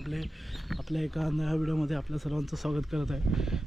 आपले आपल्या एका नव्या व्हिडिओमध्ये आपल्या सर्वांचं स्वागत करत आहे.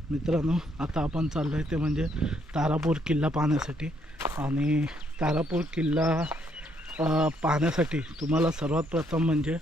मित्रांनो आता आपण चाललो आहे ते म्हणजे तारापूर किल्ला पाहण्यासाठी. आणि तारापूर किल्ला पाहण्यासाठी तुम्हाला सर्वात प्रथम म्हणजे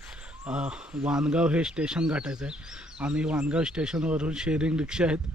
वानगाव हे स्टेशन गाठायचं आहे आणि वानगाव स्टेशनवरून शेअरिंग रिक्षा आहेत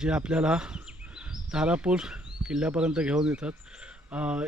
जे आपल्याला तारापूर किल्ल्यापर्यंत घेऊन येतात.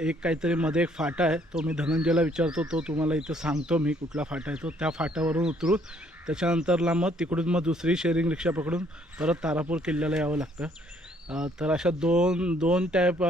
एक काहीतरी मध्ये एक फाटा आहे तो मी धनंजयला विचारतो तो तुम्हाला इथं सांगतो मी कुठला फाटा आहे. तो त्या फाट्यावरून उतरून त्याच्यानंतरला मग तिकडून मग दुसरी शेअरिंग रिक्षा पकडून परत तारापूर किल्ल्याला यावं लागतं. तर अशा दोन दोन टाईप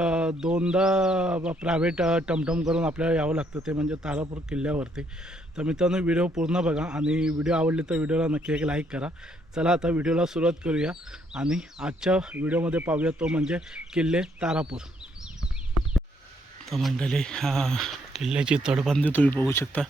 दोनदा प्रायव्हेट टमटम करून आपल्याला यावं लागतं ते म्हणजे तारापूर किल्ल्यावरती. तर मित्रांनो व्हिडिओ पूर्ण बघा आणि व्हिडिओ आवडले तर व्हिडिओला नक्की एक लाईक करा. चला आता व्हिडिओला सुरुवात करूया आणि आजच्या व्हिडिओमध्ये पाहूया तो म्हणजे किल्ले तारापूर. तर मंडळी किल्ल्याची तडबंदी तुम्ही बघू शकता.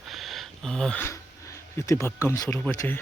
इथे भक्कम स्वरूपाचे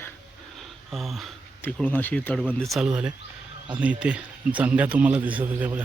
तिकडून अशी तडबंदी चालू झाली. आणि इथे जंग्या तुम्हाला दिसत होते बघा.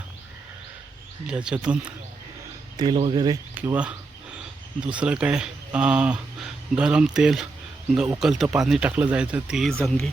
ज्याच्यातून तेल वगैरे किंवा दुसरं काय गरम तेल ग उकलतं पाणी टाकलं जायचं तीही जंगी.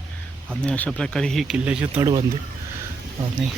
आणि अशा प्रकारे ही किल्ल्याची तडबंदी आणि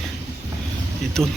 इथून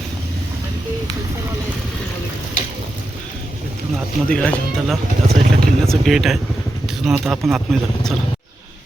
इथून आतमध्ये गेल्याच्या जनताला त्या साईडला किल्ल्याचं गेट आहे. तिथून आता आपण आतमध्ये जाऊ चला.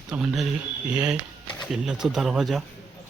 तर मंडळी हे आहे किल्ल्याचा दरवाजा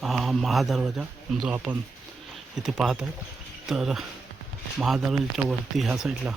हा महादरवाजा जो आपण इथे पाहत आहे तर महादरवाजाच्या वरती ह्या साईडला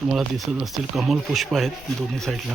तुम्हाला दिसत असतील कमल पुष्प आहेत दोन्ही साईडला.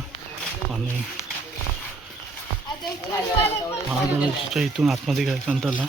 आणि महादरवाजाच्या इथून आतमध्ये गेल्याच्या नंतरला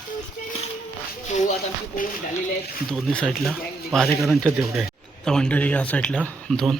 दोन्ही साईडला पारेकरांच्या देवड्या आहेत. तर मंडळी या साईडला दोन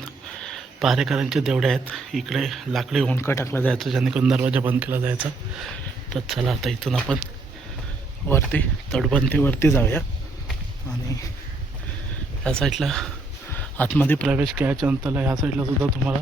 पारेकरांच्या देवड्या आहेत. इकडे लाकडी ओंडका टाकला जायचा जेणेकरून दरवाजा बंद केला जायचा. तर चला आता इथून आपण वरती तटबंदीवरती जाऊया. आणि ह्या साईडला आतमध्ये प्रवेश केल्याच्या नंतरला ह्या साईडला सुद्धा तुम्हाला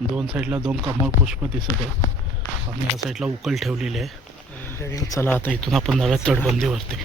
दोन साईडला दोन कमळ पुष्प दिसत आहे आणि ह्या साईडला उकल ठेवलेली आहे. चला आता इथून आपण जाऊया तटबंदीवरती.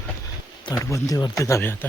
तटबंदीवरती जाऊया आता.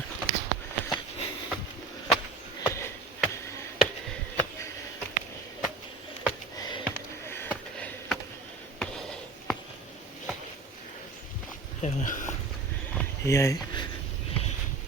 हे आहे.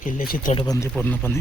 किल्ल्याची तटबंदी पूर्णपणे.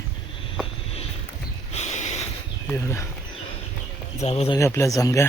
जागोजागी आपल्या जंग्या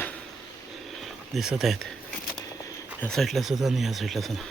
दिसत आहेत. ह्या साईडला सुद्धा आणि ह्या साईडला सुद्धा.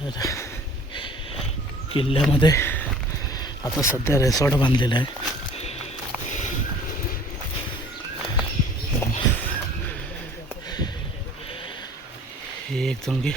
तर किल्ल्यामध्ये आता सध्या रेसॉर्ट बांधलेलं आहे. हे एक जंगी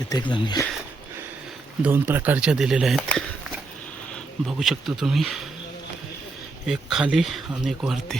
इथे एक जंगी दोन प्रकारच्या दिलेल्या आहेत. बघू शकता तुम्ही एक खाली आणि एक वरती.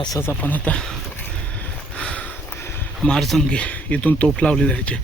असंच आपण आता मारजंगी इथून तोफ लावली जायचे.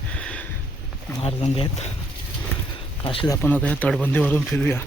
मारजंगी आहेत. असेच आपण आता या तटबंदीवरून फिरूया.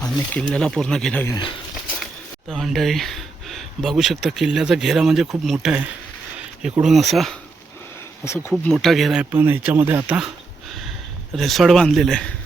आणि किल्ल्याला पूर्ण केला घेऊया मंडळी बघू शकता किल्ल्याचा घेरा म्हणजे खूप मोठा आहे. इकडून असा असं खूप मोठा घेरा आहे पण ह्याच्यामध्ये आता रेसॉर्ट बांधलेलं आहे.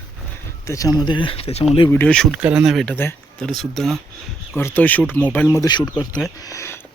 त्याच्यामध्ये त्याच्यामध्ये व्हिडिओ शूट करायला भेटत आहे. तरीसुद्धा करतो आहे शूट मोबाईलमध्ये शूट करतो आहे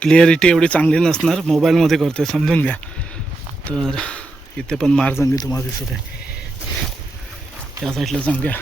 क्लिअरिटी एवढी चांगली नसणार मोबाईलमध्ये करतो आहे समजून घ्या. तर इथे पण मार जंगी तुम्हाला दिसत आहे. या साईडला जंग्या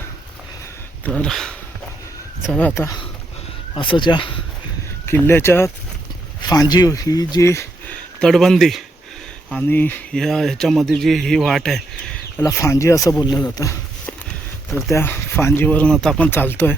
तर चला आता असंच या किल्ल्याच्या फांजी ही जी तटबंदी आणि ह्या ह्याच्यामध्ये जी ही वाट आहे त्याला फांजी असं बोललं जातं. तर त्या फांजीवरून आता आपण चालतो आहे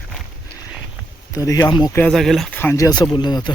तर ह्या मोकळ्या जागेला फांजी असं बोललं जातं.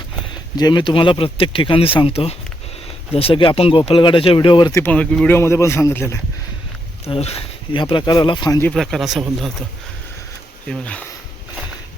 जे मी तुम्हाला प्रत्येक ठिकाणी सांगतो जसं की आपण गोपालगडाच्या व्हिडिओवरती पण व्हिडिओमध्ये पण सांगितलेलं आहे. तर ह्या प्रकाराला फांजी प्रकार असं बोललं जातं. हे बघा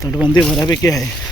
तटबंदी बऱ्यापैकी आहे.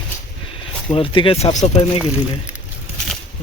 वरती काही साफसफाई नाही केलेली आहे.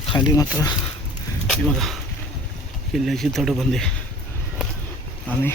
खाली मात्र हे बघा किल्ल्याची तटबंदी. आणि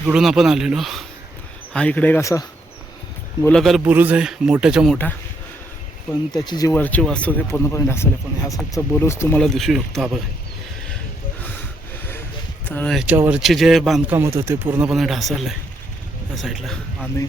इकडून आपण आलेलो. हा इकडे एक असा गोलाकार बुरुज आहे मोठ्याच्या मोठा पण त्याची जी वरची वास्तू ते पूर्णपणे ढासले पण ह्या साईडचा बुरुज तुम्हाला दिसू शकतो हा बघा. तर ह्याच्यावरचे जे बांधकाम होतं ते पूर्णपणे ढासळलं आहे त्या साईडला. आणि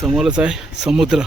समोरच आहे. समुद्र.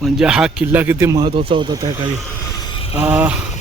म्हणजे हा किल्ला किती महत्त्वाचा होता त्या काळी.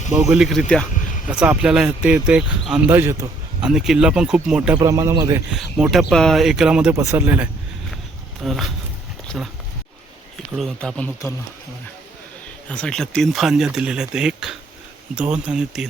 भौगोलिकरित्या त्याचा आपल्याला ते ते एक अंदाज येतो. आणि किल्ला पण खूप मोठ्या प्रमाणामध्ये मोठ्या प एकरामध्ये पसरलेला आहे. तर चला इकडून आता आपण उतरलो. या साईडला तीन फांज्या दिलेल्या आहेत. एक दोन आणि तीन.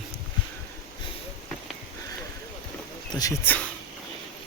तशीच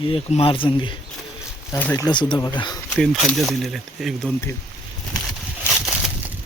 ही एक मारजंगी. त्या साईडला सुद्धा बघा तीन फांद्या दिलेल्या आहेत. एक दोन तीन.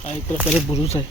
हा एक प्रकारे बुरुज आहे.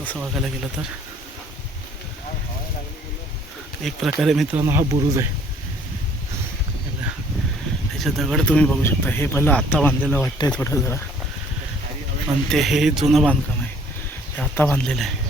तसं बघायला गेलं तर. एक प्रकारे मित्रांनो हा बुरुज आहे. ह्याच्या त्याचे दगड तुम्ही बघू शकता. हे पहिलं आत्ता बांधलेलं वाटतंय थोडं जरा. पण ते हे जुनं बांधकाम आहे. हे आत्ता बांधलेलं आहे.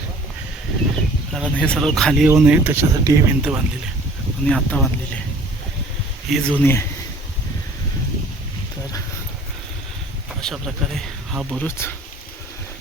कारण हे सर्व खाली येऊ नये त्याच्यासाठी ही भिंत बांधलेली आहे. आणि आत्ता बांधलेली आहे. ही जुनी आहे. तर अशा प्रकारे हा बुरुज.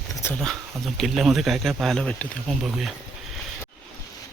तर चला अजून किल्ल्यामध्ये काय काय पाहायला भेटतं ते आपण बघूया.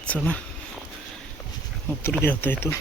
चला उतरूया आता इथून.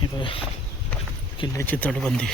हे बघा किल्ल्याची तटबंदी.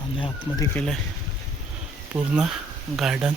आणि आतमध्ये केलं आहे पूर्ण गार्डन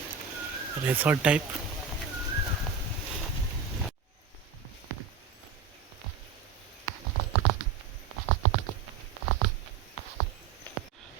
रेसॉर्ट टाईप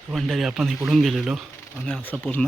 मंडळी आपण इकडून गेलेलो. आणि असं पूर्ण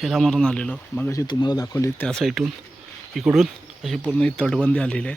फेरा मारून आलेलो. मग अशी तुम्हाला दाखवली त्या साईडून. इकडून अशी पूर्ण ही तटबंदी आलेली आहे.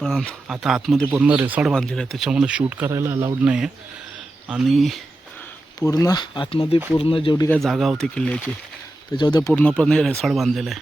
पण आता आतमध्ये पूर्ण रेसॉर्ट बांधलेलं आहे. त्याच्यामुळे शूट करायला अलाउड नाही आहे आणि पूर्ण आतमध्ये पूर्ण जेवढी काय जागा होती किल्ल्याची त्याच्यामध्ये पूर्णपणे रेसॉर्ट बांधलेलं आहे.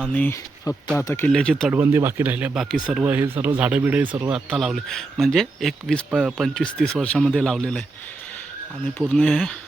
आणि फक्त आता किल्ल्याची तटबंदी बाकी राहिली आहे. बाकी सर्व हे सर्व झाडं बिडं हे सर्व आत्ता लावले. म्हणजे एक वीस प पंचवीस तीस वर्षामध्ये लावलेलं आहे. आणि पूर्ण हे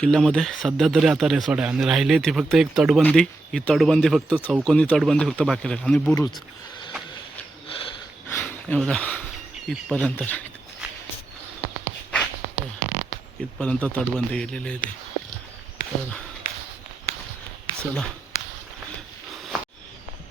किल्ल्यामध्ये सध्या तरी आता रेसॉर्ट आहे. आणि राहिले ती फक्त एक तटबंदी. ही तटबंदी फक्त चौकोनी तटबंदी फक्त बाकी राहील. आणि बुरुज. एवढा इथपर्यंत. इथपर्यंत तटबंदी गेलेली आहे ती. तर चला.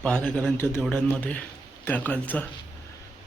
पहारेकरांच्या देवड्यांमध्ये त्या कालचा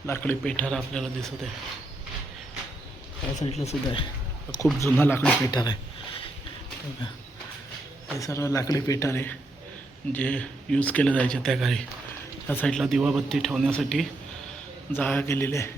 लाकडी पेठारा आपल्याला दिसत आहे. त्या साईडला सुद्धा आहे. खूप जुना लाकडी पेठार आहे. हे सर्व लाकडी पेठारे जे यूज केले जायचे त्या काळी त्या साईडला दिवाबत्ती ठेवण्यासाठी जागा केलेली आहे.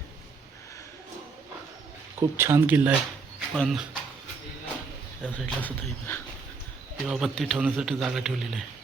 खूप छान किल्ला आहे पण त्या साईडला सुद्धा इथं दिवाबत्ती ठेवण्यासाठी जागा ठेवलेली आहे.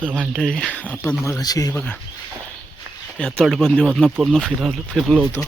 तर म्हणते आपण मगाशी हे बघा या तटबंदीवरनं पूर्ण फिरलो फिरलो होतो.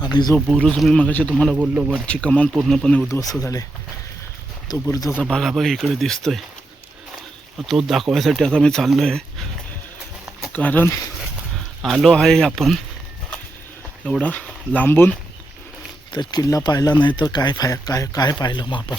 आणि जो बुरुज मी मगाशी तुम्हाला बोललो वरची कमान पूर्णपणे उद्ध्वस्त झाले. तो बुरुजाचा भागा बघा इकडे दिसतोय. तो दाखवायसाठी आता मी चाललो आहे कारण आलो आहे आपण एवढा लांबून. तर किल्ला पाहिला नाही तर काय फाय काय काय पाहिलं मग आपण?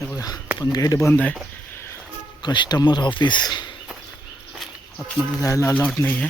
हे बघा पण गेट बंद आहे. कस्टमर ऑफिस आतमध्ये जायला अलाउड नाही आहे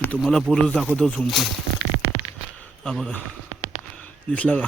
मी तुम्हाला पुरुष दाखवतो झूम पण. हा बघा. दिसला का?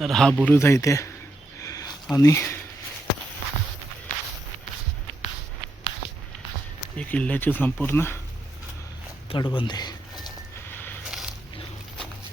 तर हा बुरुज आहे इथे. आणि हे किल्ल्याची संपूर्ण तटबंदी.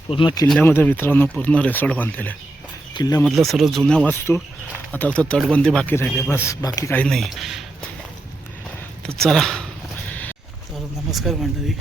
पूर्ण किल्ल्यामध्ये मित्रांनो पूर्ण रेसॉर्ट बांधलेलं आहे. किल्ल्यामधलं सर्व जुन्या वास्तू आता फक्त तटबंदी बाकी राहिली बस बाकी काही नाही. तर चला. तर नमस्कार मंडळी.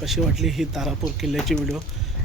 कशी वाटली ही तारापूर किल्ल्याची व्हिडिओ?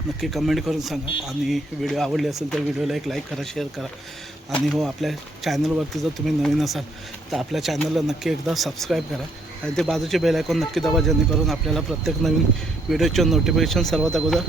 नक्की कमेंट करून सांगा. आणि व्हिडिओ आवडले असेल तर व्हिडिओला एक लाईक करा शेअर करा. आणि हो आपल्या चॅनलवरती जर तुम्ही नवीन असाल तर आपल्या चॅनलला नक्की एकदा सबस्क्राईब करा. आणि ते बाजूचे बेल आयकॉन नक्की दाबा जेणेकरून आपल्याला प्रत्येक नवीन व्हिडिओचे नोटिफिकेशन सर्वात अगोदर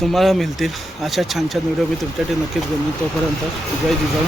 तुम्हाला मिळतील. अशा छान छान व्हिडिओ मी तुमच्यासाठी नक्कीच बनवून. तोपर्यंत जय जिजाऊ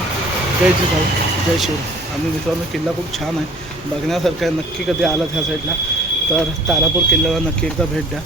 जय जिजाऊ जय शिव. आणि मित्रांनो किल्ला खूप छान आहे. बघण्यासारखं आहे. नक्की कधी आलात ह्या साईडला तर तारापूर किल्ल्याला नक्की एकदा भेट द्या.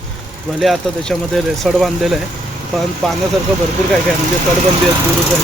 भले आता त्याच्यामध्ये रेसॉर्ट बांधलेलं आहे पण पाहण्यासारखं भरपूर काय काय म्हणजे तटबंदी आहे दुरुस्त आहे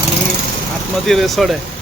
आणि आतमध्ये रेसॉर्ट आहे.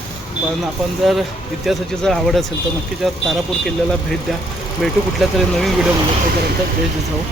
पण आपण जर इतिहासाची जर आवड असेल तर नक्की त्या तारापूर किल्ल्याला भेट द्या. भेटू कुठल्या तरी नवीन व्हिडिओमध्ये तोपर्यंत जय जिजाऊ.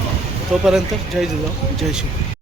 तोपर्यंत जय जिजाऊ. जय शिव.